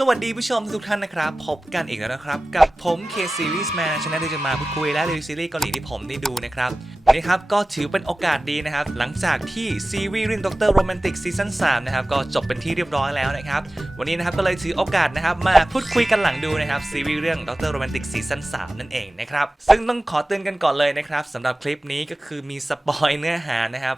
สวัสดีผู้ชมทุกท่านนะครับ พบกันอีกแล้วนะครับ กับผม K Series Man ชนะที่จะมาพูดคุยและรีวิวซีรีส์เกาหลีที่ผมได้ดูนะครับ นนี้ครับก็ถือเป็นโอกาสดีนะครับ หลังจากที่ซีรีส์เรื่องด็อกเตอร์โรแมนติกซีซั่น3นะครับก็จบเป็นที่เรียบร้อยแล้วนะครับ วันนี้นะครับก็เลยถือโอกาสนะครับมาพูดคุยกันหลังดูนะครับซีรีส์เรื่องด็อกเตอร์โรแมนติกซีซั่น3นั่นเองนะครับ ซึ่งต้องขอเตือนกันก่อนเลยนะครับสำหรับคลิปนี้ก็คือมีสปอยเนื้อหานะครับ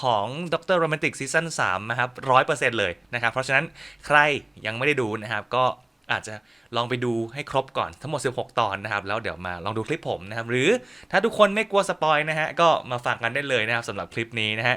ของด็อกเตอร์โรแมนติกซีซั่น3นะครับร้อยเปอร์เซ็นต์เลยนะครับ เพราะฉะนั้นใครยังไม่ได้ดูนะครับก็ อาจจะลองไปดูให้ครบก่อนทั้งหมด 16 ตอนนะครับ แล้วเดี๋ยวมาลองดูคลิปผมนะครับ หรือถ้าทุกคนไม่กลัวสปอยนะฮะ ก็มาฟังกันได้เลยนะครับสำหรับคลิปนี้นะฮะ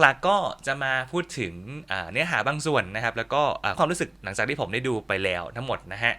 หลักๆก็จะมาพูดถึงเนื้อหาบางส่วนนะครับ แล้วก็ความรู้สึกหลังจากที่ผมได้ดูไปแล้วทั้งหมดนะฮะ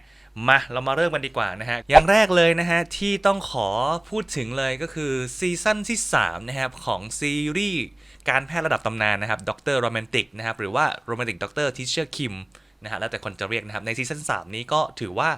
มาเรามาเริ่มกันดีกว่านะฮะ อย่างแรกเลยนะฮะ ที่ต้องขอพูดถึงเลยก็คือซีซั่นที่ 3 นะครับ ของซีรีส์การแพทย์ระดับตำนานนะครับด็อกเตอร์โรแมนติกนะครับ หรือว่าโรแมนติกด็อกเตอร์ทิเชอร์คิม นะฮะแล้วแต่คนจะเรียกนะครับในซีซั่น3นี้ก็ถือว่า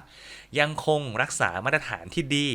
ยังคงรักษามาตรฐานที่ดี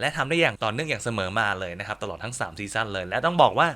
และทำได้อย่างต่อเนื่องอย่างเสมอมาเลยนะครับ ตลอดทั้ง 3 ซีซั่นเลย และต้องบอกว่า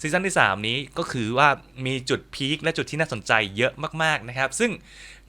ซีซั่นที่ 3 นี้ก็คือว่ามีจุดพีคและจุดที่น่าสนใจเยอะมากๆนะครับ ซึ่ง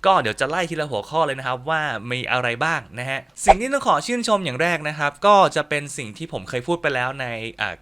ก็เดี๋ยวจะไล่ทีละหัวข้อเลยนะครับว่ามีอะไรบ้างนะฮะสิ่งที่ต้องขอชื่นชมอย่างแรกนะครับ ก็จะเป็นสิ่งที่ผมเคยพูดไปแล้วใน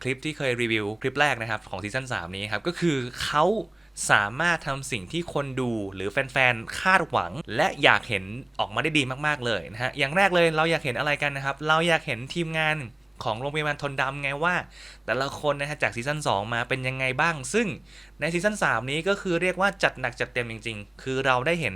คลิปที่เคยรีวิวคลิปแรกนะครับของซีซั่น3นี้ครับก็คือเขา สามารถทำสิ่งที่คนดูหรือแฟนๆ คาดหวัง และอยากเห็นออกมาได้ดีมากๆเลยนะฮะ อย่างแรกเลยเราอยากเห็นอะไรกันนะครับ เราอยากเห็นทีมงานของโรงพยาบาลทนดำไงว่า แต่ละคนนะฮะจากซีซั่น2 มาเป็นยังไงบ้าง ซึ่งในซีซั่น3 นี้ก็คือเรียกว่าจัดหนักจัดเต็มจริง ๆ คือเราได้เห็น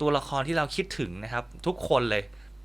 ตัวละครที่เราคิดถึงนะครับ ทุกคนเลย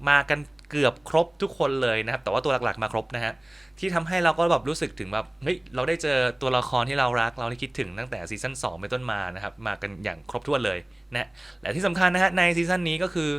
มากัน เกือบครบทุกคนเลยนะครับ แต่ว่าตัวหลักๆมาครบนะฮะ ที่ทำให้เราก็แบบรู้สึกถึงแบบเฮ้ยเราได้เจอตัวละครที่เรารัก เราได้คิดถึงตั้งแต่ซีซั่น2เป็นต้นมานะครับ มากันอย่างครบถ้วนเลยนะและที่สำคัญนะฮะในซีซั่นนี้ก็คือ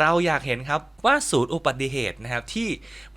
เราอยากเห็นครับว่าศูนย์อุบัติเหตุนะครับที่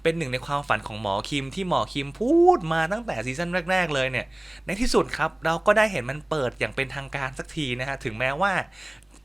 เป็นหนึ่งในความฝันของหมอคิมที่หมอคิมพูดมาตั้งแต่ซีซั่นแรก ๆ เลยเนี่ยในที่สุดครับเราก็ได้เห็นมันเปิดอย่างเป็นทางการสักทีนะฮะถึงแม้ว่า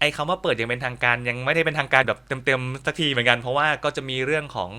ไอ้คำว่าเปิดอย่างเป็นทางการยังไม่ได้เป็นทางการแบบเต็มๆสักทีเหมือนกัน เพราะว่าก็จะมีเรื่องของ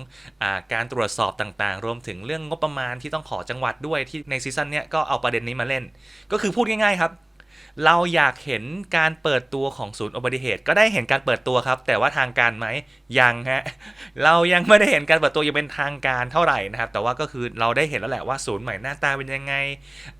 อการตรวจสอบต่างๆ รวมถึงเรื่องงบประมาณที่ต้องขอจังหวัดด้วยที่ในซีซั่นเนี้ยก็เอาประเด็นนี้มาเล่น ก็คือพูดง่ายๆครับ เราอยากเห็นการเปิดตัวของศูนย์อุบัติเหตุ ก็ได้เห็นการเปิดตัวครับ แต่ว่าทางการไหมยังฮะเรายังไม่ได้เห็นการเปิดตัวย่างเป็นทางการเท่าไหร่นะครับ แต่ว่าก็คือเราได้เห็นแล้วแหละว่าศูนย์ใหม่หน้าตาเป็นยังไง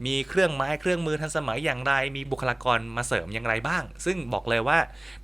มีเครื่องไม้เครื่องมือทันสมัยอย่างไร มีบุคลากรมาเสริมอย่างไรบ้าง ซึ่งบอกเลยว่า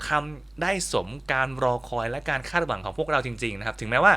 ทำได้สมการรอคอยและการคาดหวังของพวกเราจริงๆนะครับถึงแม้ว่า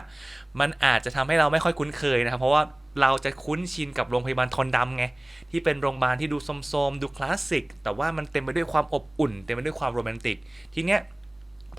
มันอาจจะทำให้เราไม่ค่อยคุ้นเคยนะครับ เพราะว่าเราจะคุ้นชินกับโรงพยาบาลทนดำไง ที่เป็นโรงพยาบาลที่ดูโสมๆดูคลาสสิก แต่ว่ามันเต็มไปด้วยความอบอุ่น เต็มไปด้วยความโรแมนติก ทีเนี้ย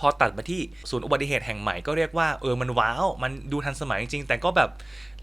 พอตัดมาที่ศูนย์อุบัติเหตุแห่งใหม่ก็เรียกว่าเออมันว้าว มันดูทันสมัยจริงๆ แต่ก็แบบ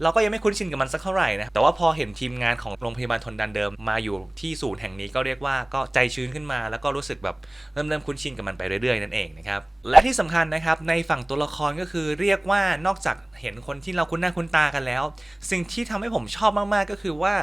เราก็ยังไม่คุ้นชินกับมันสักเท่าไหร่นะ แต่ว่าพอเห็นทีมงานของโรงพยาบาลทนดันเดิมมาอยู่ที่ศูนย์แห่งนี้ก็เรียกว่าก็ใจชื้นขึ้นมา แล้วก็รู้สึกแบบเริ่มเริ่มคุ้นชินกับมันไปเรื่อยๆนั่นเองนะครับ และที่สำคัญนะครับในฝั่งตัวละครก็คือเรียกว่านอกจากเห็นคนที่เราคุ้นหน้าคุ้นตากันแล้ว สิ่งที่ทำให้ผมชอบมากๆก็คือว่า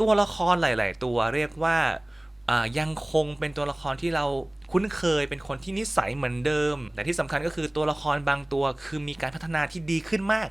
ตัวละครหลาย ๆ ตัวเรียกว่าอ่า ยังคงเป็นตัวละครที่เราคุ้นเคยเป็นคนที่นิสัยเหมือนเดิม แต่ที่สำคัญก็คือตัวละครบางตัวคือมีการพัฒนาที่ดีขึ้นมาก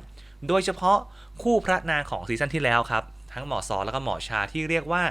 โดยเฉพาะคู่พระนางของซีซั่นที่แล้วครับ ทั้งหมอซอแล้วก็หมอชาที่เรียกว่า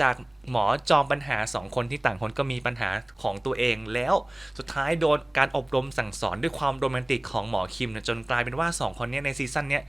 จากหมอจอมปัญหา 2 คนที่ต่างคนก็มีปัญหาของตัวเอง แล้วสุดท้ายโดนการอบรมสั่งสอนด้วยความโรแมนติกของหมอคิมจนกลายเป็นว่า 2 คนนี้ในซีซั่นนี้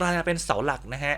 กลายมาเป็นเสาหลักนะฮะ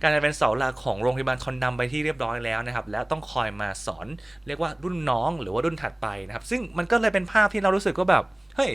กลายมาเป็นเสาหลักของโรงพยาบาลทนดำไปที่เรียบร้อยแล้วนะครับแล้วต้องคอยมาสอนเรียกว่ารุ่นน้องหรือว่ารุ่นถัดไปนะครับซึ่งมันก็เลยเป็นภาพที่เรารู้สึกว่าแบบเฮ้ย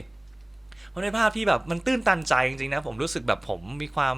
มันเป็นภาพที่แบบมันตื้นตันใจจริงๆนะผมรู้สึกแบบผมมีความ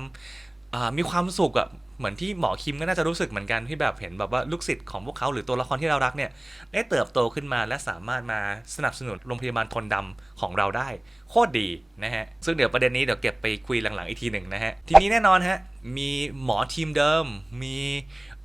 มีความสุขอะ เหมือนที่หมอคิมก็น่าจะรู้สึกเหมือนกันที่แบบเห็นแบบว่าลูกศิษย์ของพวกเขาหรือตัวละครที่เรารักเนี่ยได้เติบโตขึ้นมาและสามารถมาสนับสนุนโรงพยาบาลทนดำของเราได้ โคตรดีนะฮะ ซึ่งเดี๋ยวประเด็นนี้เดี๋ยวเก็บไปคุยหลังๆอีกทีหนึ่งนะฮะ ทีนี้แน่นอนฮะ มีหมอทีมเดิม มี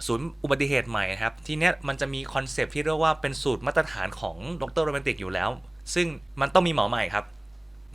ศูนย์อุบัติเหตุใหม่นะครับ ทีเนี้ยมันจะมีคอนเซปที่เรียกว่าเป็นสูตรมาตรฐานของดรโรแมนติกอยู่แล้ว ซึ่งมันต้องมีหมอใหม่ครับ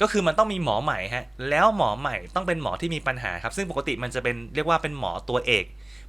ก็คือมันต้องมีหมอใหม่ฮะแล้วหมอใหม่ต้องเป็นหมอที่มีปัญหาครับซึ่งปกติมันจะเป็นเรียกว่าเป็นหมอตัวเอก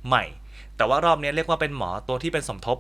ใหม่ แต่ว่ารอบนี้เรียกว่าเป็นหมอตัวที่เป็นสมทบ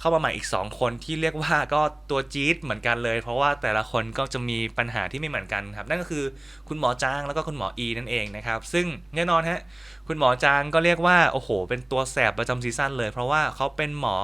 เข้ามาใหม่อีก 2 คนที่เรียกว่าก็ตัวจี๊ดเหมือนกันเลย เพราะว่าแต่ละคนก็จะมีปัญหาที่ไม่เหมือนกันครับ นั่นก็คือคุณหมอจางแล้วก็คุณหมออีนั่นเองนะครับ ซึ่งแน่นอนฮะคุณหมอจางก็เรียกว่าโอ้โห เป็นตัวแสบประจำซีซั่นเลย เพราะว่าเขาเป็นหมอ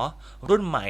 รุ่นใหม่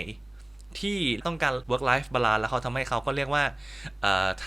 ที่ต้องการ work life balance แล้วเขาทำให้เขาก็เรียกว่า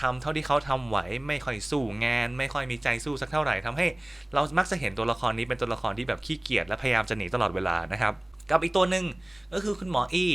ทำเท่าที่เขาทำไหว ไม่ค่อยสู้งาน ไม่ค่อยมีใจสู้สักเท่าไหร่ทำให้ เรามักจะเห็นตัวละครนี้เป็นตัวละครที่แบบขี้เกียจและพยายามจะหนีตลอดเวลานะครับ กับอีกตัวหนึ่งก็คือคุณหมออี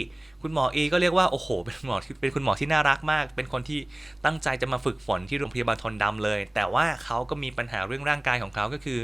คุณหมออีก็เรียกว่าโอ้โห เป็นหมอเป็นคุณหมอที่น่ารักมาก เป็นคนที่ตั้งใจจะมาฝึกฝนที่โรงพยาบาลทนดำเลย แต่ว่าเขาก็มีปัญหาเรื่องร่างกายของเขาก็คือ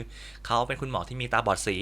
เขาเป็นคุณหมอที่มีตาบอดสี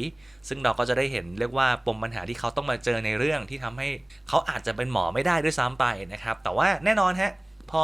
ซึ่งเราก็จะได้เห็นเรียกว่าปมปัญหาที่เขาต้องมาเจอในเรื่องที่ทำให้เขาอาจจะเป็นหมอไม่ได้ด้วยซ้ำไปนะครับ แต่ว่าแน่นอนฮะพอ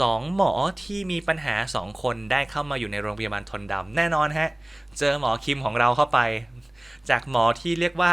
สองหมอที่มีปัญหาสองคนได้เข้ามาอยู่ในโรงพยาบาลทนดำแน่นอนฮะ เจอหมอคิมของเราเข้าไป จากหมอที่เรียกว่า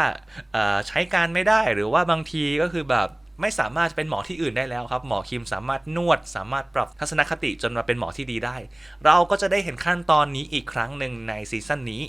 ใช้การไม่ได้หรือว่าบางทีก็คือแบบไม่สามารถเป็นหมอที่อื่นได้แล้วครับ หมอคิมสามารถนวด สามารถปรับทัศนคติจนมาเป็นหมอที่ดีได้ เราก็จะได้เห็นขั้นตอนนี้อีกครั้งหนึ่งในซีซั่นนี้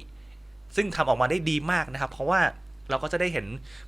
ซึ่งทำออกมาได้ดีมากนะครับ เพราะว่าเราก็จะได้เห็น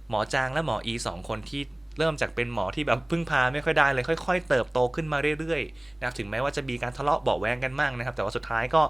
หมอจางและหมออีสองคนที่ เริ่มจากเป็นหมอที่แบบพึ่งพาไม่ค่อยได้เลยค่อย ๆ เติบโตขึ้นมาเรื่อยๆนะครับถึงแม้ว่าจะมีการทะเลาะเบาแวงกันมากนะครับ แต่ว่าสุดท้ายก็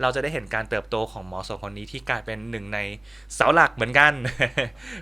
เราจะได้เห็นการเติบโตของหมอสองคนนี้ที่กลายเป็นหนึ่งในเสาหลักเหมือนกัน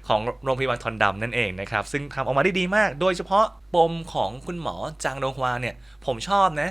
ของโรงพยาบาลทอนดำนั่นเองนะครับ ซึ่งทำออกมาได้ดีมาก โดยเฉพาะปมของคุณหมอจางดงฮวาเนี่ยผมชอบนะ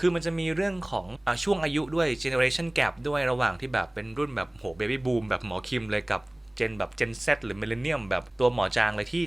คือมันจะมีเรื่องของอช่วงอายุด้วย generation gap ด้วยระหว่างที่แบบเป็นรุ่นแบบโห baby boom แบบหมอคิมเลยกับ เจนแบบ Gen Z หรือ Millennium แบบตัวหมอจางเลยที่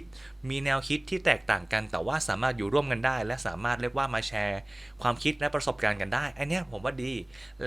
มีแนวคิดที่แตกต่างกัน แต่ว่าสามารถอยู่ร่วมกันได้ และสามารถเรียกว่ามาแชร์ความคิดและประสบการณ์กันได้อันเนี้ยผมว่าดี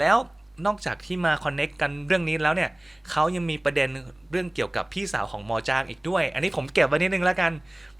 แล้วนอกจากที่มาคอนเน็กกันเรื่องนี้แล้วเนี่ยเขายังมีประเด็นเรื่องเกี่ยวกับพี่สาวของหมอจางอีกด้วย อันนี้ผมเก็บไว้นิดนึงแล้วกัน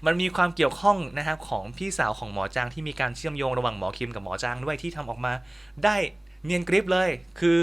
มันมีความเกี่ยวข้องนะครับของพี่สาวของหมอจางที่มีการเชื่อมโยงระหว่างหมอคิมกับหมอจางด้วยที่ทำออกมา ได้เนียนกริปเลย คือ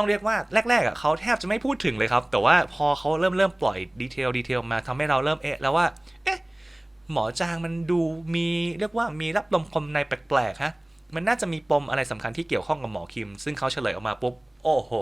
ต้องเรียกว่าแรกๆอะเขาแทบจะไม่พูดถึงเลยครับ แต่ว่าพอเขาเริ่มเริ่มปล่อยดีเทลดีเทลมาทำให้เราเริ่มเอะแล้วว่า เอ๊ะหมอจางมันดูมีเรียกว่ามีรับลมคมในแปลกๆฮะมันน่าจะมีปมอะไรสำคัญที่เกี่ยวข้องกับหมอคิม ซึ่งเขาเฉลยออกมาปุ๊บ โอ้โห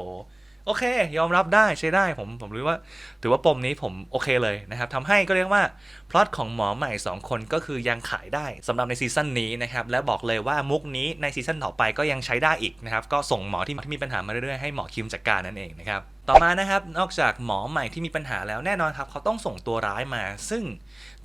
โอเค ยอมรับได้ใช้ได้ผมผมรู้ว่า ถือว่าปมนี้ผมโอเคเลยนะครับทำให้ก็เรียกว่าพล็อตของหมอใหม่ 2 คนก็คือยังขายได้สำหรับในซีซั่นนี้นะครับและบอกเลยว่ามุกนี้ในซีซั่นต่อไปก็ยังใช้ได้อีกนะครับก็ส่งหมอที่ที่มีปัญหามาเรื่อยๆให้หมอคิมจัดการนั่นเองนะครับต่อมานะครับนอกจากหมอใหม่ที่มีปัญหาแล้วแน่นอนครับเขาต้องส่งตัวร้ายมา ซึ่ง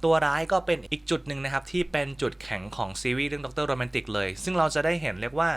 ตัวร้ายก็เป็นอีกจุดหนึ่งนะครับที่เป็นจุดแข็งของซีรีส์เรื่องด็อกเตอร์โรแมนติกเลย ซึ่งเราจะได้เห็นเรียกว่า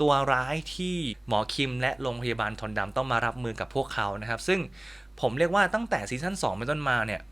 ตัวร้ายที่หมอคิมและโรงพยาบาลทนดำต้องมารับมือกับพวกเขานะครับ ซึ่งผมเรียกว่าตั้งแต่ซีซั่น2เป็นต้นมาเนี่ย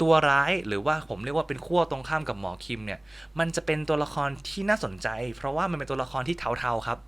ตัวร้ายหรือว่าผมเรียกว่าเป็นขั้วตรงข้ามกับหมอคิมเนี่ยมันจะเป็นตัวละครที่น่าสนใจ เพราะว่ามันเป็นตัวละครที่เทาๆครับ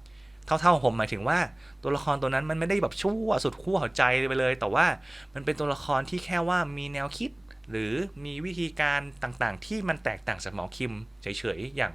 เท่าๆของผมหมายถึงว่าตัวละครตัวนั้นมันไม่ได้แบบชั่วสุดขั้วหัวใจไปเลย แต่ว่ามันเป็นตัวละครที่แค่ว่ามีแนวคิด หรือมีวิธีการต่างๆ ที่มันแตกต่างจากหมอคิมเฉยๆอย่าง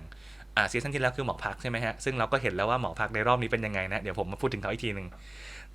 อ่าซีซั่นที่แล้วคือหมอพักใช่ไหมฮะ ซึ่งเราก็เห็นแล้วว่าหมอพักในรอบนี้เป็นยังไงนะ เดี๋ยวผมมาพูดถึงเขาอีกทีหนึ่ง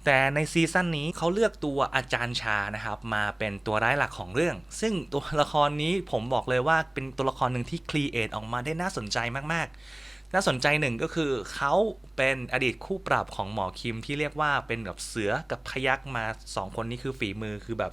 แต่ในซีซั่นนี้เขาเลือกตัวอาจารย์ชานะครับ มาเป็นตัวร้ายหลักของเรื่อง ซึ่งตัวละครนี้ผมบอกเลยว่าเป็นตัวละครหนึ่งที่ครีเอทออกมาได้น่าสนใจมากๆ น่าสนใจหนึ่งก็คือเขาเป็นอดีตคู่ปรับของหมอคิมที่เรียกว่าเป็นแบบเสือกับพยักมาสองคนนี้คือฝีมือคือแบบ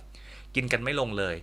กินกันไม่ลงเลย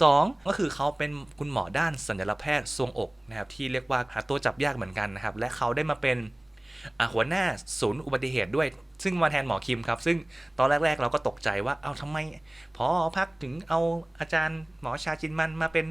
สองก็คือเขาเป็นคุณหมอด้านสัญญาแพทย์ทรวงอกนะครับที่เรียกว่าหาตัวจับยากเหมือนกันนะครับและเขาได้มาเป็นหัวหน้าศูนย์อุบัติเหตุด้วย ซึ่งมาแทนหมอคิมครับ ซึ่งตอนแรก ๆ เราก็ตกใจว่าเอาทำไมพอพักถึงเอาอาจารย์หมอชาจินมันมาเป็น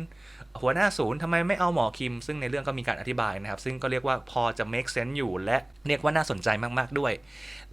หัวหน้าศูนย์ทำไมไม่เอาหมอคิม ซึ่งในเรื่องก็มีการอธิบายนะครับ ซึ่งก็เรียกว่าพอจะ make sense อยู่ และเรียกว่าน่าสนใจมากๆด้วย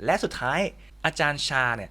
และสุดท้ายอาจารย์ชาเนี่ย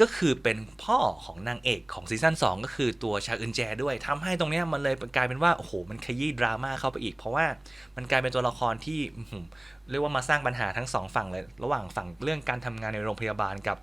ก็คือเป็นพ่อของนางเอกของซีซั่น2 ก็คือตัวชาอึนแจด้วยทำให้ตรงเนี้ยมันเลยกลายเป็นว่า โอ้โห มันขยี้ดราม่าเข้าไปอีก เพราะว่ามันกลายเป็นตัวละครที่เรียกว่ามาสร้างปัญหาทั้งสองฝั่งเลย ระหว่างฝั่งเรื่องการทำงานในโรงพยาบาลกับ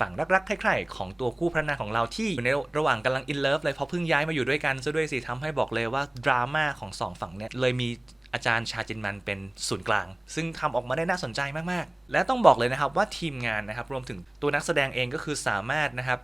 ฝั่งรักๆใคร่ๆของตัวคู่พระนางของเราที่อยู่ในระหว่างกำลังอินเลิฟเลยเพราะเพิ่งย้ายมาอยู่ด้วยกันซะด้วยสิทำให้บอกเลยว่าดราม่าของสองฝั่งเนี่ยเลยมี อาจารย์ชาจินมันเป็นศูนย์กลาง ซึ่งทำออกมาได้น่าสนใจมากๆ และต้องบอกเลยนะครับว่าทีมงานนะครับรวมถึงตัวนักแสดงเองก็คือสามารถนะครับ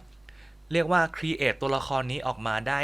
เรียกว่าครีเอทตัวละครนี้ออกมาได้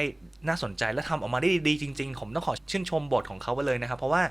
น่าสนใจและทำออกมาได้ดีจริง ๆ ผมต้องขอชื่นชมบทของเขาไปเลยนะครับ เพราะว่า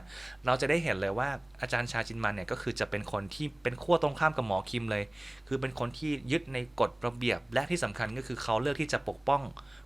เราจะได้เห็นเลยว่าอาจารย์ชาจินมันเนี่ยก็คือจะเป็นคนที่เป็นขั้วตรงข้ามกับหมอคิมเลย คือเป็นคนที่ยึดในกฎระเบียบ และที่สำคัญก็คือเขาเลือกที่จะปกป้อง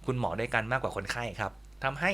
คุณหมอด้วยกันมากกว่าคนไข้ครับ ทำให้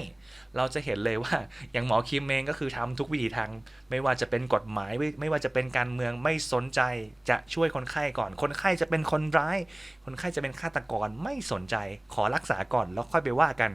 เราจะเห็นเลยว่าอย่างหมอคิมเองก็คือทำทุกวิถีทาง ไม่ว่าจะเป็นกฎหมายไม่ไม่ว่าจะเป็นการเมืองไม่สนใจจะช่วยคนไข้ก่อน คนไข้จะเป็นคนร้าย คนไข้จะเป็นฆาตกรไม่สนใจขอรักษาก่อนแล้วค่อยไปว่ากัน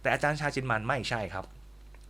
แต่อาจารย์ชาจินมันไม่ใช่ครับ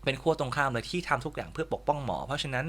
เป็นขั้วตรงข้ามเลยที่ทำทุกอย่างเพื่อปกป้องหมอ เพราะฉะนั้น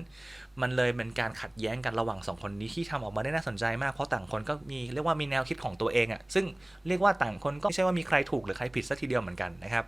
มันเลยเป็นการขัดแย้งกันระหว่างสองคนนี้ที่ทำออกมาได้น่าสนใจมากเพราะต่างคนก็มีเรียกว่ามีแนวคิดของตัวเองอะ่ะซึ่งเรียกว่าต่างคนก็ไม่ใช่ว่ามีใครถูกหรือใครผิดสักทีเดียวเหมือนกันนะครับ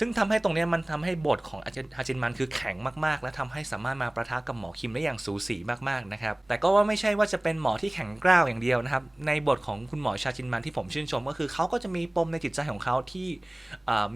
ซึ่งทำให้ตรงนี้มันทำให้บทของอาจินมันคือแข็งมากๆ และทำให้สามารถมาประทะกับหมอคิมได้อย่างสูสีมากๆนะครับแต่ก็ว่าไม่ใช่ว่าจะเป็นหมอที่แข็งกร้าวอย่างเดียวนะครับในบทของคุณหมอชาจินมันที่ผมชื่นชม ก็คือเขาก็จะมีปมในจิตใจของเขาที่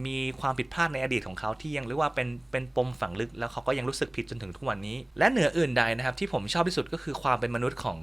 มีความผิดพลาดในอดีตของเขาที่ยังเรียกว่าเป็นเป็นปมฝังลึก แล้วเขาก็ยังรู้สึกผิดจนถึงทุกวันนี้ และเหนืออื่นใดนะครับที่ผมชอบที่สุดก็คือความเป็นมนุษย์ของ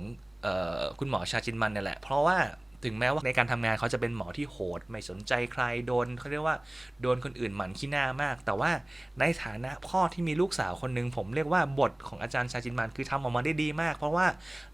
ออคุณหมอชาจินมันนี่แหละ เพราะว่า ถึงแม้ว่าในการทำงานเขาจะเป็นหมอที่โหด ไม่สนใจใครโดนเขาเรียกว่าโดนคนอื่นหมั่นขี้หน้ามาก แต่ว่าในฐานะพ่อที่มีลูกสาวคนหนึ่งผมเรียกว่าบทของอาจารย์ชาจินมันคือทำออกมาได้ดีมาก เพราะว่า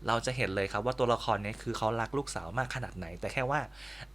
เราจะเห็นเลยครับว่าตัวละครนี้คือเขารักลูกสาวมากขนาดไหน แต่แค่ว่า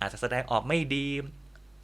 อาจจะแสดงออกไม่ดี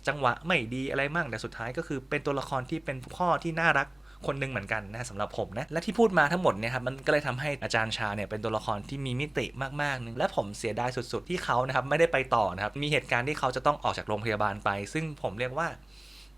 จังหวะไม่ดีอะไรมั่งแต่สุดท้ายก็คือเป็นตัวละครที่เป็นพ่อที่น่ารัก คนหนึ่งเหมือนกันนะสำหรับผมนะและที่พูดมาทั้งหมดเนี่ยครับมันก็เลยทำให้อาจารย์ชาเนี่ยเป็นตัวละครที่มีมิติมากๆหนึงและผมเสียดายสุด ๆ ที่เขานะครับไม่ได้ไปต่อนะครับมีเหตุการณ์ที่เขาจะต้องออกจากโรงพยาบาลไป ซึ่งผมเรียกว่า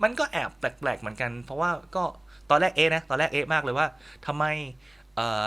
มันก็แอบแปลกๆเหมือนกัน เพราะว่าก็ตอนแรกเอะนะตอนแรกเอะมากเลยว่าทำไม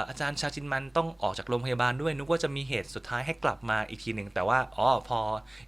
อาจารย์ชาจินมันต้องออกจากโรงพยาบาลด้วยนึกว่าจะมีเหตุสุดท้ายให้กลับมาอีกทีหนึ่งแต่ว่าอ๋อพอ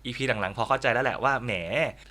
อีพีหลังๆ พอเข้าใจแล้วแหละว่าแหม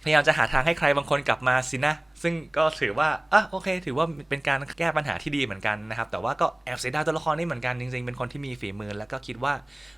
พยายามจะหาทางให้ใครบางคนกลับมาสินะ ซึ่งก็ถือว่าอะโอเค ถือว่าเป็นการแก้ปัญหาที่ดีเหมือนกันนะครับ แต่ว่าก็แอบเสียดายตัวละครนี่เหมือนกันจริงๆ เป็นคนที่มีฝีมือ แล้วก็คิดว่า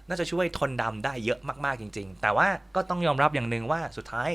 น่าจะช่วยทนดำได้เยอะมากๆจริง ๆ แต่ว่าก็ต้องยอมรับอย่างหนึ่งว่าสุดท้าย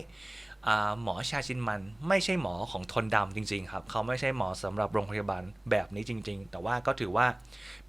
หมอชาชินมันไม่ใช่หมอของทนดำจริงๆครับ เขาไม่ใช่หมอสำหรับโรงพยาบาลแบบนี้จริง ๆ แต่ว่าก็ถือว่า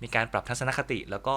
มีการปรับทัศนคติ แล้วก็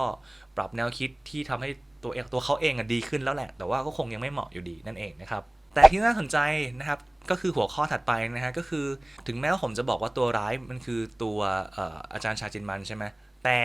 ปรับแนวคิดที่ทำให้ตัวเองตัวเขาเองดีขึ้นแล้วแหละ แต่ว่าก็คงยังไม่เหมาะอยู่ดีนั่นเองนะครับแต่ที่น่าสนใจนะครับก็คือหัวข้อถัดไปนะฮะก็คือถึงแม้ว่าผมจะบอกว่าตัวร้ายมันคือตัวอออาจารย์ชาจินมันใช่ไหมแต่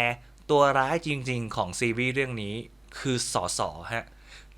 ตัวร้ายจริง ๆ ของซีรีส์เรื่องนี้คือสอสอฮะ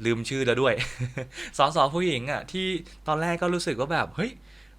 ลืมชื่อแล้วด้วย สอสอผู้หญิงอะที่ตอนแรกก็รู้สึกว่าแบบเฮ้ย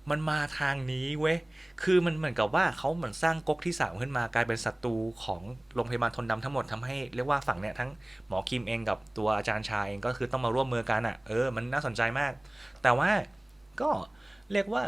มันมาทางนี้เว้ย คือมันเหมือนกับว่าเขาเหมือนสร้างก๊กที่สามขึ้นมากลายเป็นศัตรูของโรงพยาบาลทนดำทั้งหมดทำให้เรียกว่าฝั่งเนี้ยทั้งหมอคิมเองกับตัวอาจารย์ชาเองก็คือต้องมาร่วมมือกันอะ เออ มันน่าสนใจมาก แต่ว่าก็เรียกว่า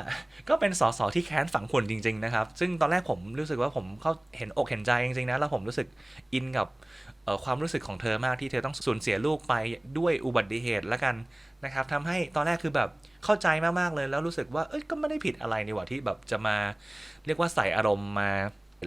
ก็เป็นสสที่แค้นฝังหุ่นจริง ๆ นะครับ ซึ่งตอนแรกผมรู้สึกว่าผมเข้าเห็นอกเห็นใจจริงๆนะ แล้วผมรู้สึกอินกับ ความรู้สึกของเธอมากที่เธอต้องสูญเสียลูกไปด้วยอุบัติเหตุแล้วกันนะครับทำให้ตอนแรกคือแบบเข้าใจมากๆเลยแล้วรู้สึกว่าเอ้ยก็ไม่ได้ผิดอะไรนี่หว่าที่แบบจะมา เรียกว่าใส่อารมณ์มา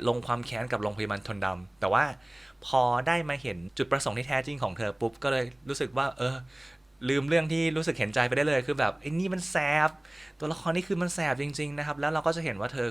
ลงความแค้นกับโรงพยาบาลทนดำแต่ว่าพอได้มาเห็นจุดประสงค์ที่แท้จริงของเธอปุ๊บก็เลยรู้สึกว่า เออ ลืมเรื่องที่รู้สึกเห็นใจไปได้เลยคือแบบไอ้นี่มันแสบตัวละครนี่คือมันแสบจริงๆนะครับแล้วเราก็จะเห็นว่าเธอ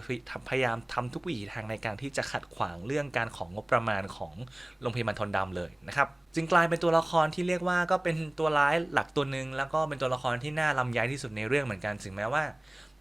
พยายามทำทุกวิถีทางในการที่จะขัดขวางเรื่องการของงบประมาณของโรงพยาบาลทนดำเลยนะครับจึงกลายเป็นตัวละครที่เรียกว่าก็เป็นตัวร้ายหลักตัวหนึ่งแล้วก็เป็นตัวละครที่น่าลำย้ายที่สุดในเรื่องเหมือนกันถึงแม้ว่า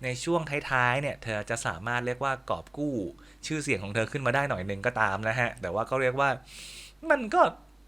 ในช่วงท้ายๆเนี่ยเธอจะสามารถเรียกว่ากอบกู้ ชื่อเสียงของเธอขึ้นมาได้หน่อยหนึ่งก็ตามนะฮะแต่ว่าก็เรียกว่ามันก็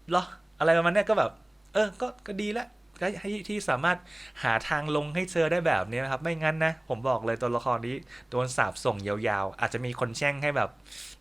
เหรออะไรประมาณนี้ก็แบบ เออก็ก็ดีละ ก็ให้ที่สามารถหาทางลงให้เจอได้แบบนี้นะครับ ไม่งั้นนะ ผมบอกเลยตัวละครนี้โดนสาบส่งยาวๆ อาจจะมีคนแช่งให้แบบ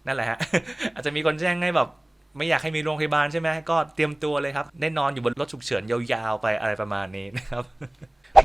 นั่นแหละฮะอาจจะมีคนแช่งให้แบบไม่อยากให้มีโรงพยาบาลใช่ไหมก็เตรียมตัวเลยครับได้นอนอยู่บนรถฉุกเฉินยาวๆไปอะไรประมาณนี้นะครับ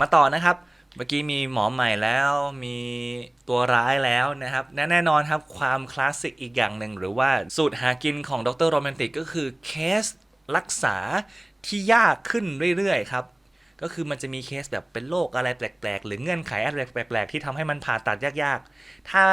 มาต่อนะครับ เมื่อกี้มีหมอใหม่แล้ว มีตัวร้ายแล้วนะครับและแน่นอนครับความคลาสสิกอีกอย่างหนึ่งหรือว่าสูตรหากินของดรโรแมนติกก็คือเคสรักษา ที่ยากขึ้นเรื่อยๆครับก็คือมันจะมีเคสแบบเป็นโรคอะไรแปลกๆ หรือเงื่อนไขอะไรแปลกๆ ที่ทำให้มันผ่าตัดยากๆ ถ้า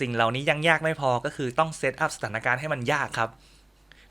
สิ่งเหล่านี้ยังยากไม่พอก็คือต้องเซตอัพสถานการณ์ให้มันยากครับ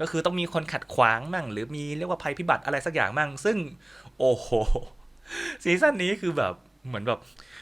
ก็คือต้องมีคนขัดขวางมั่ง หรือมีเรียกว่าภัยพิบัติอะไรสักอย่างมั่ง ซึ่งโอ้โหซีซั่นนี้คือแบบเหมือนแบบ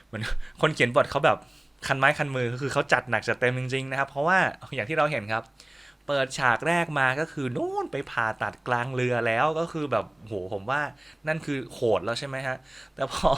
เหมือนคนเขียนบทเขาแบบคันไม้คันมือคือเขาจัดหนักจัดเต็มจริงๆนะครับ เพราะว่าอย่างที่เราเห็นครับ เปิดฉากแรกมาก็คือนู่นไปผ่าตัดกลางเรือแล้วก็คือแบบโหผมว่านั่นคือโหดแล้วใช่ไหมฮะ แต่พอ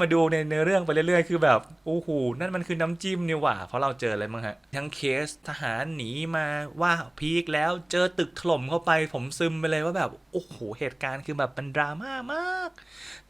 มาดูในเนื้อเรื่องไปเรื่อยๆ คือแบบโอ้โหนั่นมันคือน้ำจิ้มนี่หว่า เพราะเราเจออะไรมั้งฮะ ทั้งเคสทหารหนีมาว่าพีคแล้วเจอตึกถล่มเข้าไป ผมซึมไปเลยว่าแบบโอ้โหเหตุการณ์คือแบบมันดราม่ามาก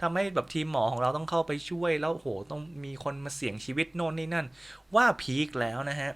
ทำให้แบบทีมหมอของเราต้องเข้าไปช่วยแล้วโอ้โหต้องมีคนมาเสี่ยงชีวิตโน่นนี่นั่น ว่าพีคแล้วนะฮะ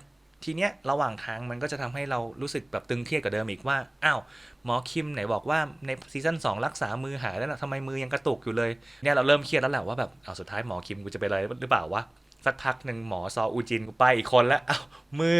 ทีเนี้ยระหว่างทางมันก็จะทำให้เรารู้สึกแบบตึงเครียดกว่าเดิมอีกว่า อ้าวหมอคิมไหนบอกว่าในซีซั่น2รักษามือหายแล้วนะทำไมมือยังกระตุกอยู่เลยเนี่ยเราเริ่มเครียดแล้วแหละว่าแบบเอาวสุดท้ายหมอคิมกูจะเป็นอะไรหรือเปล่าวะสักพักหนึ่งหมอซออูจินกูไปอีกคนแล้ว เอ้ามือ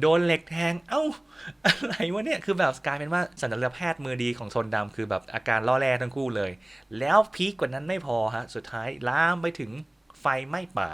โดนเหล็กแทง เอ้า อะไรวะเนี่ย คือแบบกลายเป็นว่าสัญญาแพทย์มือดีของทนดำคือแบบอาการล่อแร่ทั้งคู่เลย แล้วพีคกว่านั้นไม่พอฮะ สุดท้ายลามไปถึงไฟไหม้ป่า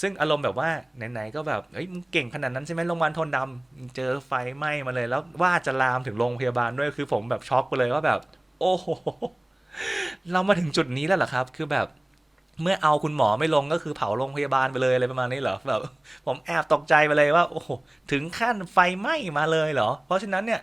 ซึ่งอารมณ์แบบว่าไหนๆก็แบบเอ้ยมึงเก่งขนาดนั้นใช่ไหมโรงพยาบาลทนดำเจอไฟไหม้มาเลย แล้วว่าจะลามถึงโรงพยาบาลด้วยคือผมแบบช็อกไปเลยว่าแบบ โอ้โหเรามาถึงจุดนี้แล้วเหรอครับ คือแบบ เมื่อเอาคุณหมอไม่ลงก็คือเผาโรงพยาบาลไปเลยอะไรประมาณนี้เหรอแบบผมแอบตกใจไปเลยว่าโอ้โหถึงขั้นไฟไหม้มาเลยเหรอ เพราะฉะนั้นเนี่ย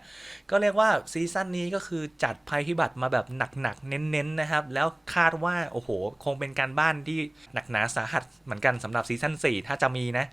ก็เรียกว่าซีซั่นนี้ก็คือจัดภัยพิบัติมาแบบหนักๆเน้นๆนะครับ แล้วคาดว่าโอ้โห คงเป็นการบ้านที่หนักหนาสาหัสเหมือนกันสำหรับซีซั่น4ถ้าจะมีนะ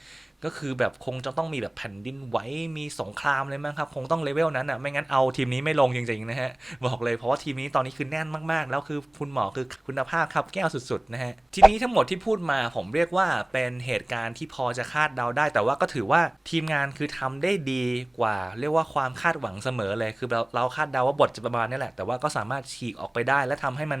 ก็คือแบบคงจะต้องมีแบบแผ่นดินไหวมีสงครามเลยมั้งครับ คงต้องเลเวลนั้นอะไม่งั้นเอาทีมนี้ไม่ลงจริงๆนะฮะ บอกเลยเพราะว่าทีมนี้ตอนนี้คือแน่นมากๆ แล้วคือคุณหมอคือคุณภาพครับแก้วสุดๆนะฮะ ทีนี้ทั้งหมดที่พูดมาผมเรียกว่าเป็นเหตุการณ์ที่พอจะคาดเดาได้ แต่ว่าก็ถือว่าทีมงานคือทำได้ดีกว่า เรียกว่าความคาดหวังเสมอเลยคือเราเราคาดเดาว่าบทจะประมาณนี้แหละแต่ว่าก็สามารถฉีกออกไปได้ และทำให้มัน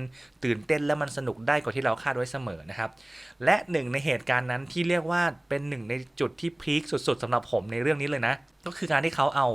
ตื่นเต้นและมันสนุกได้กว่าที่เราคาดไว้เสมอนะครับ และหนึ่งในเหตุการณ์นั้นที่เรียกว่าเป็นหนึ่งในจุดที่พีคสุดๆสำหรับผมในเรื่องนี้เลยนะ ก็คือการที่เขาเอา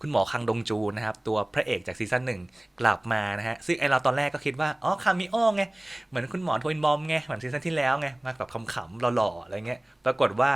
คุณหมอคังดงจูนะครับ ตัวพระเอกจากซีซั่นหนึ่งกลับมานะฮะ ซึ่งไอเราตอนแรกก็คิดว่า อ๋อคามิโอไง เหมือนคุณหมอทวินบอมไง เหมือนซีซั่นที่แล้วไง มาแบบขำๆหล่อๆอะไรเงี้ย ปรากฏว่า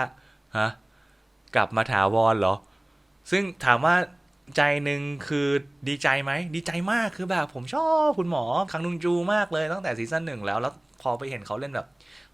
ฮะ กลับมาถาวรเหรอ ซึ่งถามว่าใจหนึ่งคือดีใจไหม ดีใจมากคือแบบผมชอบคุณหมอคังดงจูมากเลยตั้งแต่ซีซั่นหนึ่งแล้วแล้ว พอไปเห็นเขาเล่นแบบ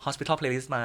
Hospital Playlist มา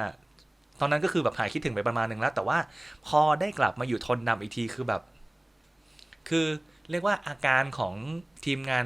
ตอนนั้นก็คือแบบหายคิดถึงไปประมาณหนึ่งแล้ว แต่ว่าพอได้กลับมาอยู่ทนนำอีกทีคือแบบ คือเรียกว่าอาการของทีมงาน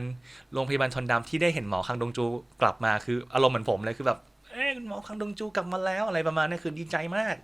โรงพยาบาลทนดำที่ได้เห็นหมอคังดงจูกลับมาคืออารมณ์เหมือนผมเลยคือแบบเอ้ยหมอคังดงจูกลับมาแล้วอะไรประมาณนี้คือดีใจมาก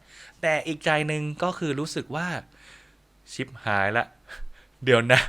แต่อีกใจหนึ่งก็คือรู้สึกว่าชิปหายละ เดี๋ยวนะ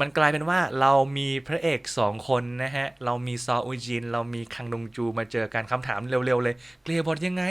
มันกลายเป็นว่าเรามีพระเอกสองคนนะฮะ เรามีซออุจิน เรามีคังดงจูมาเจอการคำถามเร็ว ๆ เลย เกลียบทยังไง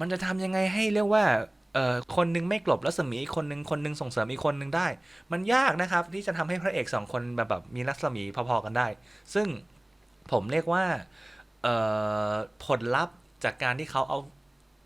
มันจะทำยังไงให้เรียกว่าเอ่อคนหนึงไม่กลบรัศมีอีกคนหนึงคนหนึงส่งเสริมอีกคนหนึงได้ มันยากนะครับ ที่จะทำให้พระเอกสองคนแบบแบบมีรัศมีพอๆกันได้ ซึ่งผมเรียกว่าเอ่อผลลัพธ์จากการที่เขาเอา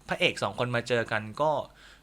พระเอกสองคนมาเจอกันก็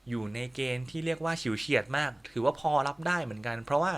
อยู่ในเกณฑ์ที่เรียกว่าฉิวเฉียดมาก ถือว่าพอรับได้เหมือนกัน เพราะว่า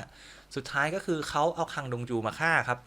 สุดท้ายก็คือเขาเอาคังดงจูมาฆ่าครับ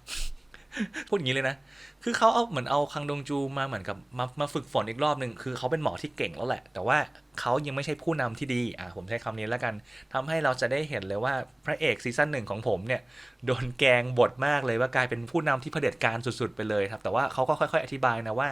พูดอย่างนี้เลยนะ คือเขาเอาเหมือนเอาคังดงจูมาเหมือนกับมามาฝึกฝนอีกรอบหนึ่งคือเขาเป็นหมอที่เก่งแล้วแหละ แต่ว่า เขายังไม่ใช่ผู้นำที่ดี อะผมใช้คำนี้แล้วกันทำให้เราจะได้เห็นเลยว่าพระเอกซีซั่นหนึ่งของผมเนี่ย โดนแกงบทมากเลยว่ากลายเป็นผู้นำที่เผด็จการสุดๆไปเลยครับ แต่ว่าเขาก็ค่อยๆ อธิบายนะว่า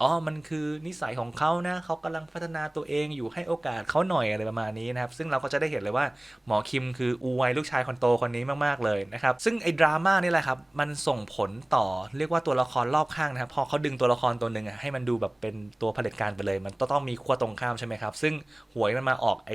อ๋อ มันคือนิสัยของเขานะ เขากำลังพัฒนาตัวเองอยู่ให้โอกาสเขาหน่อยอะไรประมาณนี้นะครับ ซึ่งเราก็จะได้เห็นเลยว่าหมอคิมคืออูไวลูกชายคนโตคนนี้มากๆเลยนะครับ ซึ่งไอ้ดราม่านี่แหละครับ มันส่งผลต่อเรียกว่าตัวละครรอบข้างนะครับ พอเขาดึงตัวละครตัวหนึ่งอะให้มันดูแบบเป็นตัวเผด็จการไปเลย มันต้องต้องมีขั้วตรงข้ามใช่ไหมครับซึ่งหวยมันมาออกไอ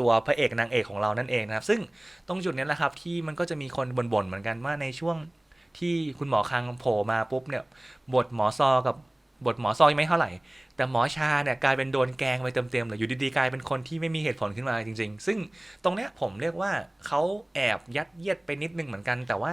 ตัวพระเอกนางเอกของเรานั่นเองนะครับ ซึ่งตรงจุดนี้แหละครับที่มันก็จะมีคนบ่นๆเหมือนกันว่าในช่วงที่คุณหมอคังโผล่มาปุ๊บเนี่ยบทหมอซอกับบทหมอซอยังไม่เท่าไหร่ แต่หมอชาเนี่ยกลายเป็นโดนแกงไปเต็มๆเลยอยู่ดีๆกลายเป็นคนที่ไม่มีเหตุผลขึ้นมาจริง ๆ ซึ่งตรงเนี้ยผมเรียกว่าเขาแอบยัดเยียดไปนิดนึงเหมือนกัน แต่ว่า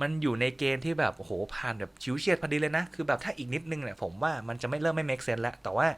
มันอยู่ในเกณฑ์ที่แบบโอ้โหผ่านแบบชิวเฉียดพอดีเลยนะ คือแบบถ้าอีกนิดนึงเนี่ยผมว่ามันจะไม่เริ่มไม่ make sense แล้วแต่ว่า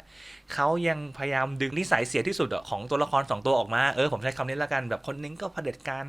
เขายังพยายามดึงนิสัยเสียที่สุดอของตัวละครสองตัวออกมาเออผมใช้คำนี้แล้วกันแบบคนนึงก็เผด็จการ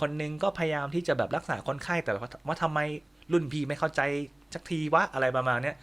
คนนึงก็พยายามที่จะแบบรักษาคนไข้แต่ว่าว่าทำไมรุ่นพี่ไม่เข้าใจสักทีวะอะไรประมาณเนี้ย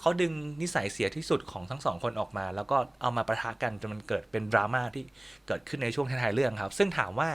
เขาดึงนิสัยเสียที่สุดของทั้งสองคนออกมา แล้วก็เอามาประทะกันจนมันเกิดเป็นดราม่าที่เกิดขึ้นในช่วงท้ายๆเรื่องครับ ซึ่งถามว่า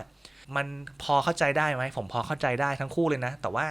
มันพอเข้าใจได้ไหมผมพอเข้าใจได้ทั้งคู่เลยนะ แต่ว่า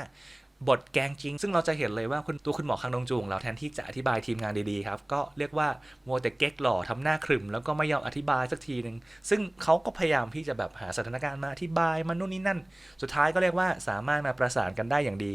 บทแกงจริง ซึ่งเราจะเห็นเลยว่าคุณตัวคุณหมอคังดงจูของเราแทนที่จะอธิบายทีมงานดีๆครับ ก็เรียกว่าโมแต่เก๊กหล่อทำหน้าขรึม แล้วก็ไม่ยอมอธิบายสักทีหนึ่งซึ่งเขาก็พยายามที่จะแบบหาสถานการณ์มาอธิบายมันนู่นนี่นั่น สุดท้ายก็เรียกว่าสามารถมาประสานกันได้อย่างดี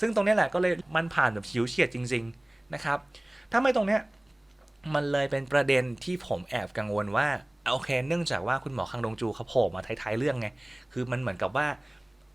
ซึ่งตรงนี้แหละก็เลยมันผ่านแบบฉิวเฉียดจริง ๆ นะครับถ้าไม่ตรงเนี้ยมันเลยเป็นประเด็นที่ผมแอบกังวลว่าโอเค เนื่องจากว่าคุณหมอคังดงจูเขาโผล่มาท้ายๆเรื่องไง คือมันเหมือนกับว่า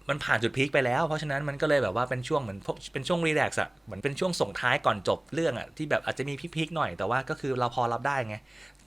มันผ่านจุดพีคไปแล้ว เพราะฉะนั้นมันก็เลยแบบว่าเป็นช่วงเหมือนเป็นช่วงรีแลกซ์อะเหมือนเป็นช่วงส่งท้ายก่อนจบเรื่องอะที่แบบอาจจะมีพีคๆหน่อยแต่ว่าก็คือเราพอรับได้ไง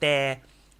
แต่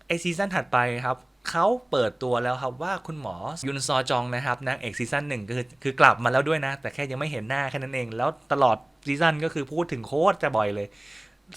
ไอซีซั่นถัดไปครับ เขาเปิดตัวแล้วครับว่าคุณหมอยุนซอจองนะครับนางเอกซีซั่นหนึ่งก็คือคือกลับมาแล้วด้วยนะ แต่แค่ยังไม่เห็นหน้าแค่นั้นเอง แล้วตลอดซีซั่นก็คือพูดถึงโคตรจะบ่อยเลย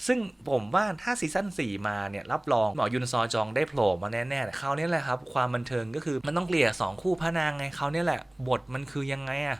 ซึ่งผมว่าถ้าซีซั่น4 มาเนี่ย รับรองหมอยุนซอจองได้โผล่มาแน่ๆแต่คราวนี้แหละครับ ความบันเทิงก็คือมันต้องเกลี่ยสองคู่พระนางไงคราวนี้แหละ บทมันคือยังไงอะ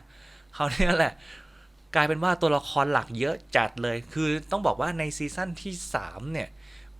คราวนี้แหละกลายเป็นว่าตัวละครหลักเยอะจัดเลย คือต้องบอกว่าในซีซั่นที่3เนี่ย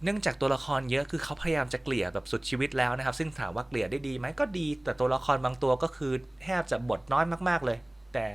เนื่องจากตัวละครเยอะคือเขาพยายามจะเกลี่ยแบบสุดชีวิตแล้วนะครับ ซึ่งถามว่าเกลี่ยได้ดีไหมก็ดี แต่ตัวละครบางตัวก็คือแทบจะบทน้อยมากๆเลย แต่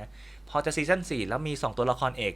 พอจะซีซั่น4แล้วมี 2 ตัวละครเอก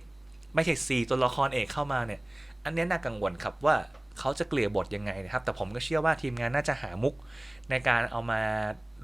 ไม่ใช่ 4 ตัวละครเอกเข้ามาเนี่ย อันนี้น่ากังวลครับว่าเขาจะเกลี่ยบทยังไงนะครับ แต่ผมก็เชื่อว่าทีมงานน่าจะหามุกในการเอามา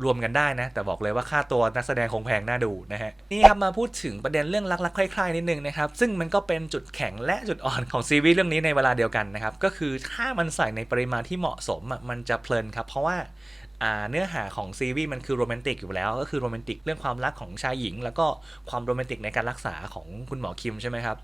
รวมกันได้นะ แต่บอกเลยว่าค่าตัวนักแสดงคงแพงน่าดูนะฮะ นี่ครับมาพูดถึงประเด็นเรื่องรักๆคล้ายๆนิดนึงนะครับ ซึ่งมันก็เป็นจุดแข็งและจุดอ่อนของซีรีส์เรื่องนี้ในเวลาเดียวกันนะครับ ก็คือถ้ามันใส่ในปริมาณที่เหมาะสมมันจะเพลินครับ เพราะว่าเนื้อหาของซีรีส์มันคือโรแมนติกอยู่แล้ว ก็คือโรแมนติกเรื่องความรักของชายหญิง แล้วก็ความโรแมนติกในการรักษาของคุณหมอคิมใช่ไหมครับ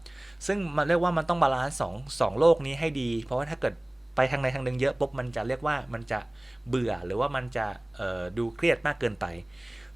ซึ่งมันเรียกว่ามันต้องบาลานซ์สองสองโลกนี้ให้ดี เพราะว่าถ้าเกิด ทางใดทางหนึ่งเยอะปุ๊บมันจะเรียกว่ามันจะเบื่อหรือว่ามันจะดูเครียดมากเกินไป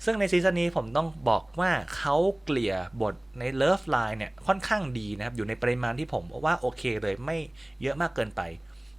ซึ่งในซีซั่นนี้ผมต้องบอกว่าเขาเกลี่ยบทในเลิฟไลน์เนี่ยค่อนข้างดีนะครับ อยู่ในปริมาณที่ผมว่าโอเคเลยไม่เยอะมากเกินไป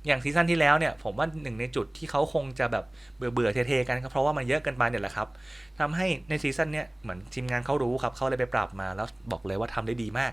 อย่างซีซั่นที่แล้วเนี่ยผมว่าหนึ่งในจุดที่เขาคงจะแบบเบื่อเบื่อๆเทๆกันเพราะว่ามันเยอะเกินไปเนี่ยแหละครับทำให้ในซีซั่นเนี้ยเหมือนทีมงานเขารู้ครับเขาเลยไปปรับมาแล้วบอกเลยว่าทำได้ดีมาก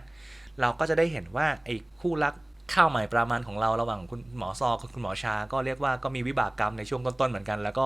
เราก็จะได้เห็นว่าไอ้คู่รัก ข้าวใหม่ประมาณของเราระหว่างคุณหมอซอกับคุณหมอชา ก็เรียกว่าก็มีวิบากกรรมในช่วงต้นๆเหมือนกัน แล้วก็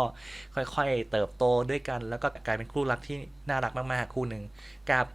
ค่อยๆ เติบโตด้วยกัน แล้วก็กลายเป็นคู่รักที่น่ารักมากๆ คู่หนึ่งกับ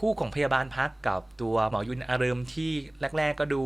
คู่ของพยาบาลพักกับตัวหมอยุนอารมที่แรก ๆ ก็ดู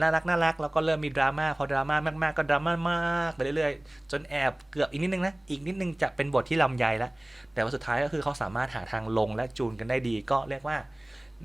น่ารักน่ารักแล้วก็เริ่มมีดราม่าพอดราม่ามากๆก็ดราม่ามากไปเรื่อยๆ จนแอบเกือบอีกนิดนึงนะอีกนิดนึงจะเป็นบทที่ลำใหญ่แล้วแต่ว่าสุดท้ายก็คือเขาสามารถหาทางลงและจูนกันได้ดี ก็เรียกว่า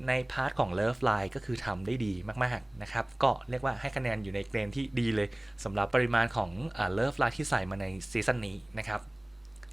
ในพาร์ทของ Love Line ก็คือทำได้ดีมากๆนะครับ ก็เรียกว่าให้คะแนนอยู่ในเกณฑ์ที่ดีเลยสำหรับปริมาณของอ่า Love Line ที่ใส่มาในซีซั่นนี้นะครับ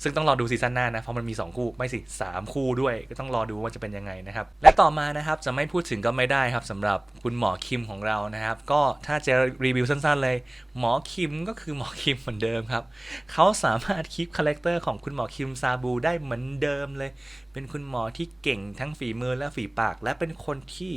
ซึ่งต้องรอดูซีซั่นหน้านะ เพราะมันมี 2 คู่ไม่สิ 3 คู่ด้วยก็ต้องรอดูว่าจะเป็นยังไงนะครับ และต่อมานะครับจะไม่พูดถึงก็ไม่ได้ครับสำหรับคุณหมอคิมของเรานะครับ ก็ถ้าจะรีวิวสั้นๆเลย หมอคิมก็คือหมอคิมเหมือนเดิมครับเขาสามารถคีปคาแรคเตอร์ของคุณหมอคิมซาบูได้เหมือนเดิมเลย เป็นคุณหมอที่เก่งทั้งฝีมือและฝีปาก และเป็นคนที่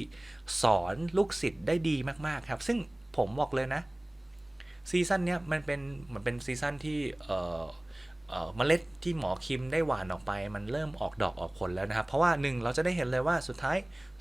สอนลูกศิษย์ได้ดีมากๆครับ ซึ่งผมบอกเลยนะซีซั่นเนี้ยมันเป็นเหมือนเป็นซีซั่นที่เอ่อ เมล็ดที่หมอคิมได้หว่านออกไป มันเริ่มออกดอกออกผลแล้วนะครับ เพราะว่าหนึ่งเราจะได้เห็นเลยว่าสุดท้าย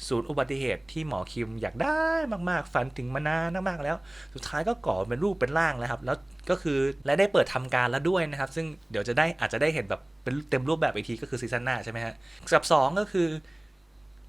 ศูนย์อุบัติเหตุที่หมอคิมอยากได้มากๆ ฝันถึงมานานมากๆแล้ว สุดท้ายก็ก่อเป็นรูปเป็นร่างแล้วครับ แล้วก็คือและได้เปิดทำการแล้วด้วยนะครับ ซึ่งเดี๋ยวจะได้อาจจะได้เห็นแบบเป็นเต็มรูปแบบอีกทีก็คือซีซั่นหน้าใช่ไหมฮะกับสองก็คือ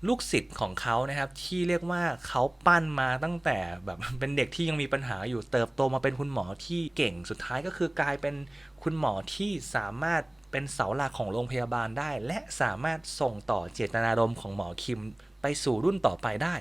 ลูกศิษย์ของเขานะครับที่เรียกว่าเขาปั้นมาตั้งแต่แบบเป็นเด็กที่ยังมีปัญหาอยู่เติบโตมาเป็นคุณหมอที่เก่งสุดท้ายก็คือกลายเป็น คุณหมอที่สามารถเป็นเสาหลักของโรงพยาบาลได้ และสามารถส่งต่อเจตนารมณ์ของหมอคิมไปสู่รุ่นต่อไปได้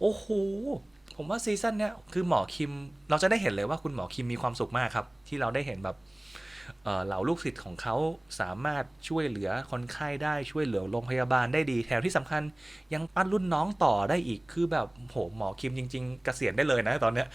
โอ้โห ผมว่าซีซั่นเนี้ยคือหมอคิม เราจะได้เห็นเลยว่าคุณหมอคิมมีความสุขมากครับ ที่เราได้เห็นแบบ เหล่าลูกศิษย์ของเขาสามารถช่วยเหลือคนไข้ได้ช่วยเหลือโรงพยาบาลได้ดีแถมที่สำคัญ ยังปั้นรุ่นน้องต่อได้อีกคือแบบโหหมอคิมจริง ๆ เกษียณได้เลยนะตอนเนี้ย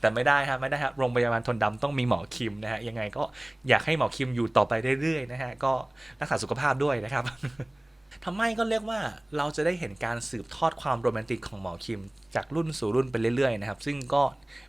แต่ไม่ได้ฮะไม่ได้ฮะโรงพยาบาลทนดำต้องมีหมอคิมนะฮะยังไงก็อยากให้หมอคิมอยู่ต่อไปเรื่อยๆนะฮะก็รักษาสุขภาพด้วยนะครับ ทำไมก็เรียกว่าเราจะได้เห็นการสืบทอดความโรแมนติกของหมอคิม จากรุ่นสู่รุ่นไปเรื่อยๆนะครับ ซึ่งก็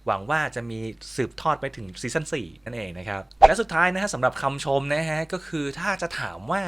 หวังว่าจะมีสืบทอดไปถึงซีซั่น4นั่นเองนะครับ และสุดท้ายนะฮะสำหรับคำชมนะฮะก็คือถ้าจะถามว่า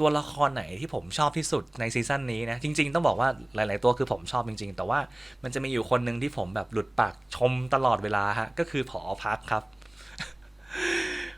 ตัวละครไหนที่ผมชอบที่สุดในซีซั่นนี้นะจริง ๆ ต้องบอกว่าหลาย ๆ ตัวคือผมชอบจริง ๆ แต่ว่ามันจะมีอยู่คนหนึ่งที่ผมแบบหลุดปากชมตลอดเวลาฮะก็คือผอพักครับ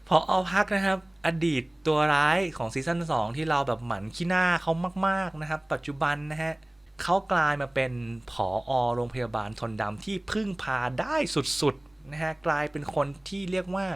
พอเอาพักนะครับ อดีตตัวร้ายของซีซั่น2 ที่เราแบบหมันขี้หน้าเขามาก ๆ นะครับ ปัจจุบันนะฮะเขากลายมาเป็นผออโรงพยาบาลทนดำที่พึ่งพาได้สุด ๆ นะฮะ กลายเป็นคนที่เรียกว่า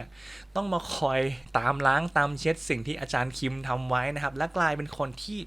ต้องมาคอยตามล้างตามเช็ดสิ่งที่อาจารย์คิมทำไว้นะครับ และกลายเป็นคนที่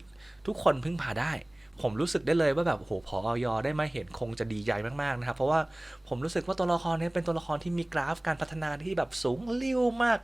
ทุกคนพึ่งพาได้ ผมรู้สึกได้เลยว่าแบบโอ้โหพออยได้มาเห็นคงจะดีใจมากๆนะครับ เพราะว่าผมรู้สึกว่าตัวละครนี้เป็นตัวละครที่มีกราฟการพัฒนาที่แบบสูงลิ่วมาก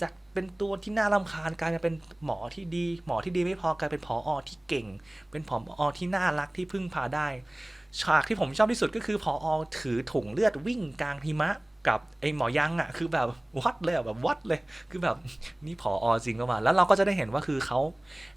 จากเป็นตัวที่น่ารำคาญกลายมาเป็นหมอที่ดี หมอที่ดีไม่พอกลายเป็นผออที่เก่ง เป็นผออที่น่ารักที่พึ่งพาได้ ฉากที่ผมชอบที่สุดก็คือผออถือถุงเลือดวิ่งกลางหิมะกับไอ้หมอยังอะคือแบบวัดเลยแบบวัดเลย คือแบบนี่ผออจริงก็มาแล้วเราก็จะได้เห็นว่าคือเขา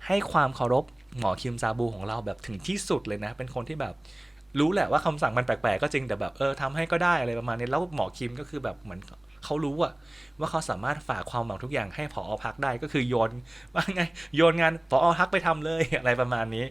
ให้ความเคารพ หมอคิมซาบูของเราแบบถึงที่สุดเลยนะ เป็นคนที่แบบรู้แหละว่าคำสั่งมันแปลกๆก็จริงแต่แบบเออทำให้ก็ได้อะไรประมาณนี้แล้วหมอคิมก็คือแบบเหมือนเขารู้อะว่าเขาสามารถฝากความหวังทุกอย่างให้ผอพักได้ก็คือโยนว่าไงโยนงานผอพักไปทำเลยอะไรประมาณนี้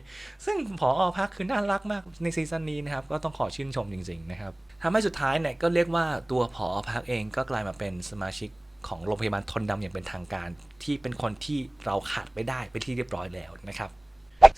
ซึ่งผอพักคือน่ารักมากในซีซั่นนี้นะครับก็ต้องขอชื่นชมจริงๆนะครับทำให้สุดท้ายเนี่ยก็เรียกว่าตัวผอพักเองก็กลายมาเป็นสมาชิกของโรงพยาบาลทนดำอย่างเป็นทางการ ที่เป็นคนที่เราขาดไม่ได้ไปที่เรียบร้อยแล้วนะครับ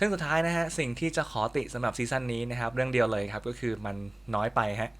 ซึ่งสุดท้ายนะฮะสิ่งที่จะขอติสำหรับซีซั่นนี้นะครับเรื่องเดียวเลยครับก็คือมันน้อยไปฮะ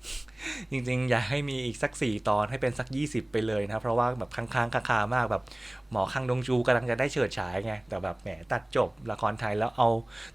จริงๆ อยากให้มีอีกสัก 4 ตอนให้เป็นสัก 20 ไปเลยนะเพราะว่าแบบค้างๆคาๆมากแบบหมอคังดงจูกำลังจะได้เฉิดฉายไงแต่แบบแหมตัดจบละครไทยแล้วเอา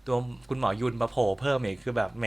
ตัวคุณหมอยุนมาโผล่เพิ่มอีกคือแบบแหม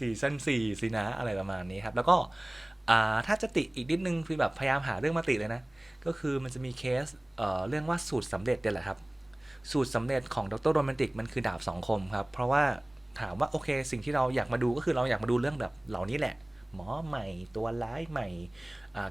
ซีซั่น4สินะอะไรประมาณนี้ครับแล้วก็ถ้าจะติอีกนิดนึงคือแบบพยายามหาเรื่องมาติเลยนะก็คือมันจะมีเคสเเรื่องว่าสูตรสำเร็จเนี่ยแหละครับ สูตรสำเร็จของดรโรแมนติกมันคือดาบสองคมครับ เพราะว่าถามว่าโอเคสิ่งที่เราอยากมาดูก็คือเราอยากมาดูเรื่องแบบเหล่านี้แหละ หมอใหม่ตัวร้ายใหม่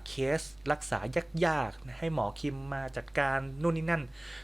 เคสรักษายากๆ ให้หมอคิมมาจัดการนู่นนี่นั่น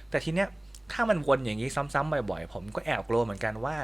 แต่ทีเนี้ยถ้ามันวนอย่างนี้ซ้ำๆบ่อยๆ ผมก็แอบกลัวเหมือนกันว่า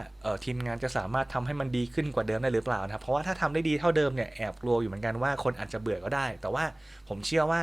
ทีมงานจะสามารถทำให้มันดีขึ้นกว่าเดิมได้หรือเปล่านะครับ เพราะว่าถ้าทำได้ดีเท่าเดิมเนี่ยแอบกลัวอยู่เหมือนกันว่าคนอาจจะเบื่อก็ได้ แต่ว่าผมเชื่อว่า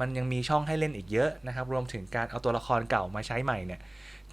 มันยังมีช่องให้เล่นอีกเยอะนะครับ รวมถึงการเอาตัวละครเก่ามาใช้ใหม่เนี่ย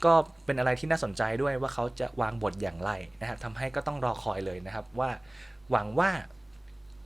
ก็เป็นอะไรที่น่าสนใจด้วยว่าเขาจะวางบทอย่างไรนะครับทำให้ก็ต้องรอคอยเลยนะครับว่าหวังว่า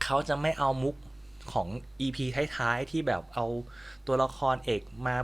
เขาจะไม่เอามุกของ EP ท้ายๆ ที่แบบเอาตัวละครเอกมา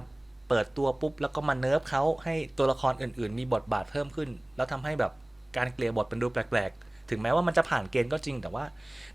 เปิดตัวปุ๊บ แล้วก็มาเนิร์ฟเขาให้ตัวละครอื่นๆ มีบทบาทเพิ่มขึ้น แล้วทำให้แบบการเกลี่ยบทเป็นดูแปลกๆ ถึงแม้ว่ามันจะผ่านเกณฑ์ก็จริง แต่ว่า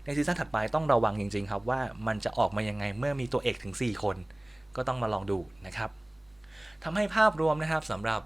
ในซีซั่นถัดไปต้องระวังจริง ๆ ครับ ว่ามันจะออกมายังไงเมื่อมีตัวเอกถึง 4 คน ก็ต้องมาลองดูนะครับทำให้ภาพรวมนะครับสำหรับ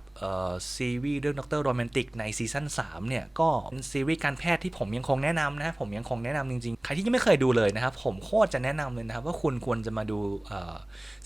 ซีรีส์เรื่องดรโรแมนติกในซีซั่น3เนี่ย ก็เป็นซีรีส์การแพทย์ที่ผมยังคงแนะนำนะผมยังคงแนะนำจริง ๆ ใครที่ยังไม่เคยดูเลยนะครับ ผมโคตรจะแนะนำเลยนะครับ ว่าคุณควรจะมาดู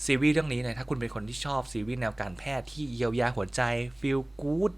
ซีรีส์เรื่องนี้เลยถ้าคุณเป็นคนที่ชอบซีรีส์แนวการแพทย์ที่เยียวยาหัวใจฟีลกู๊ด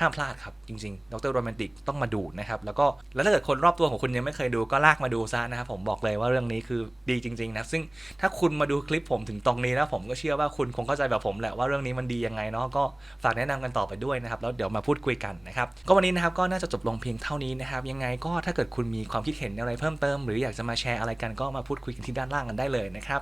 ห้ามพลาดครับ จริงๆ ดรโรแมนติกต้องมาดูนะครับ แล้วก็แล้วถ้าเกิดคนรอบตัวของคุณยังไม่เคยดูก็ลากมาดูซะนะครับ ผมบอกเลยว่าเรื่องนี้คือดีจริง ๆ นะ ซึ่งถ้าคุณมาดูคลิปผมถึงตรงนี้แล้วผมก็เชื่อว่าคุณคงเข้าใจแบบผมแหละว่าเรื่องนี้มันดียังไงเนาะก็ฝากแนะนำกันต่อไปด้วยนะครับแล้วเดี๋ยวมาพูดคุยกันนะครับก็วันนี้นะครับก็น่าจะจบลงเพียงเท่านี้นะครับยังไงก็ถ้าเกิดคุณมีความคิดเห็นอะไรเพิ่มเติม หรืออยากจะมาแชร์อะไรกันก็มาพูดคุยกันที่ด้านล่างกันได้เลยนะครับ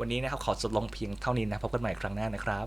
วันนี้นะครับขอจบลงเพียงเท่านี้นะพบกันใหม่ครั้งหน้านะครับ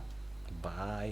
บาย